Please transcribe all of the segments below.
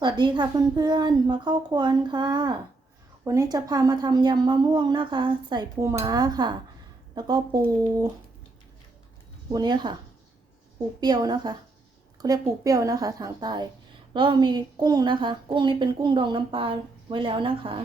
สวัสดีค่ะเพื่อนๆ มาเข้าครัวกันค่ะ วันนี้จะพามาทำยำมะม่วงนะคะ ใส่ปูม้าค่ะ แล้วก็ปูปูนี้ค่ะ ปูเปรี้ยวนะคะเขาเรียกปูเปรี้ยวนะคะ ทางใต้แล้วมีกุ้งนะคะ กุ้งนี่เป็นกุ้งดองน้ำปลาไว้แล้วนะคะ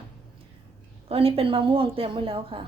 ก็อันนี้เป็นมะม่วงเตรียมไว้แล้วค่ะ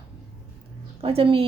ก็จะมี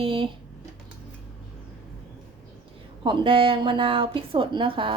หอมแดงมะนาวพริกสดนะคะ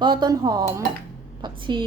ก็ต้นหอม ผักชี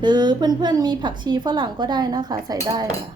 หรือเพื่อนๆมีผักชีฝรั่งก็ได้นะคะ ใส่ได้ค่ะ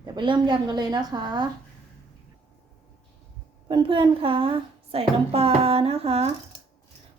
เดี๋ยวไปเริ่มยำกันเลยนะคะ เพื่อนๆคะใส่น้ำปลานะคะ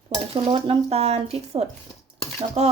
ผงชูรสน้ำตาลพริกสด แล้วก็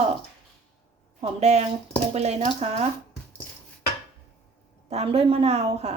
หอมแดงลงไปเลยนะคะ ตามด้วยมะนาวค่ะ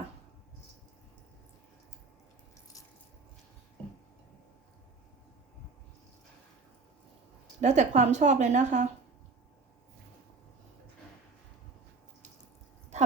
แล้วแต่ความชอบเลยนะคะ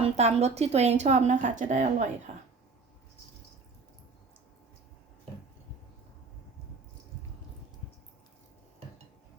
ทำตามรสที่ตัวเองชอบนะคะ จะได้อร่อยค่ะ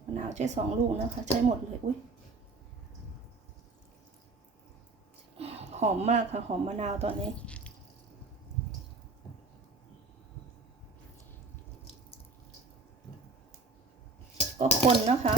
มะนาวใช้สองลูกนะคะ ใช้หมดเลย อุ้ยหอมมากค่ะ หอมมะนาวตอนนี้ก็คนนะคะ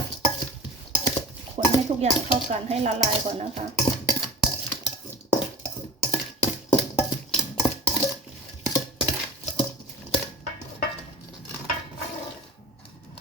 คนให้ทุกอย่างเข้ากันให้ละลายก่อนนะคะ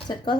สร็จก็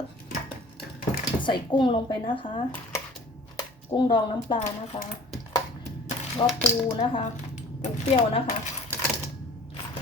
ใส่กุ้งลงไปนะคะ กุ้งดองน้ำปลานะคะก็ปูนะคะปูเปรี้ยวนะคะ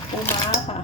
ปูม้าค่ะ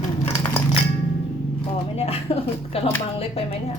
อืมพอไหมเนี่ยกระมังเล็กไปไหมเนี่ย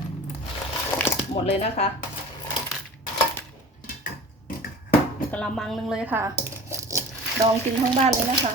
หมดเลยนะคะกระมังหนึ่งเลยค่ะ ดองกินทั้งบ้านเลยนะคะ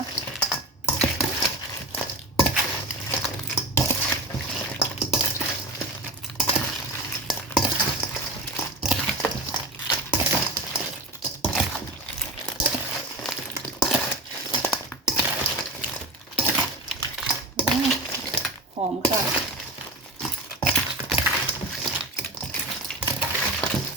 อมค่ะ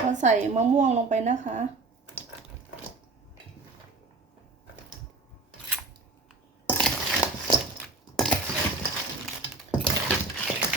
ก็ใส่มะม่วงลงไปนะคะ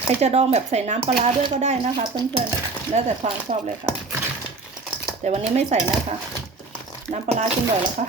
ใครจะดองแบบใส่น้ำปลาด้วยก็ได้นะคะ เพื่อนๆ แล้วแต่ความชอบเลยค่ะ แต่วันนี้ไม่ใส่นะคะ น้ำปลาร้ากินบ่อยแล้วค่ะ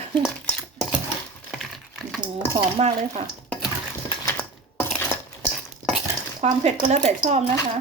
หอหอมมากเลยค่ะ ความเผ็ดก็แล้วแต่ชอบนะคะ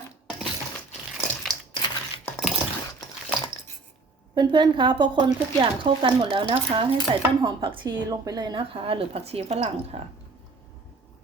เพื่อนๆคะพอคนทุกอย่างเข้ากันหมดแล้วนะคะ ให้ใส่ต้นหอมผักชีลงไปเลยนะคะ หรือผักชีฝรั่งค่ะ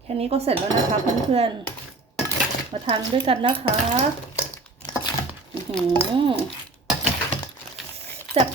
แค่นี้ก็เสร็จแล้วนะคะเพื่อนๆ มาทานด้วยกันนะคะอือหือแซ่บ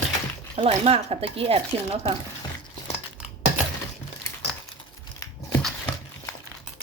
อร่อยมากค่ะตะกี้แอบชิมแล้วค่ะ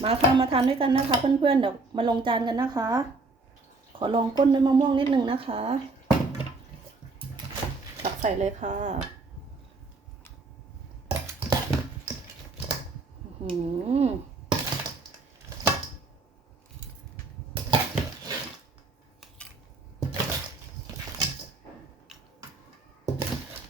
มาค่ะมาทานด้วยกันนะคะ เพื่อนๆเดี๋ยวมาลงจานกันนะคะ ขอลองก้นด้วยมะม่วงนิดนึงนะคะตักใส่เลยค่ะหือ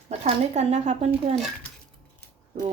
มาทานด้วยกันนะคะเพื่อนๆ ดู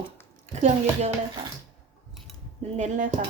เครื่องเยอะๆเลยค่ะ เน้นๆเลยค่ะ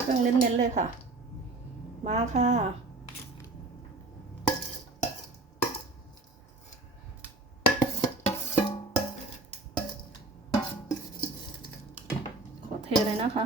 เครื่องเน้นๆเลยค่ะ มาค่ะ เทเลยนะคะ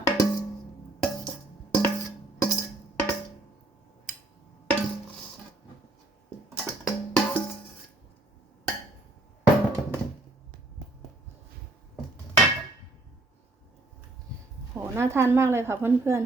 โห น่าทานมากเลยค่ะเพื่อน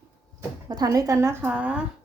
ๆ มาทานด้วยกันนะคะ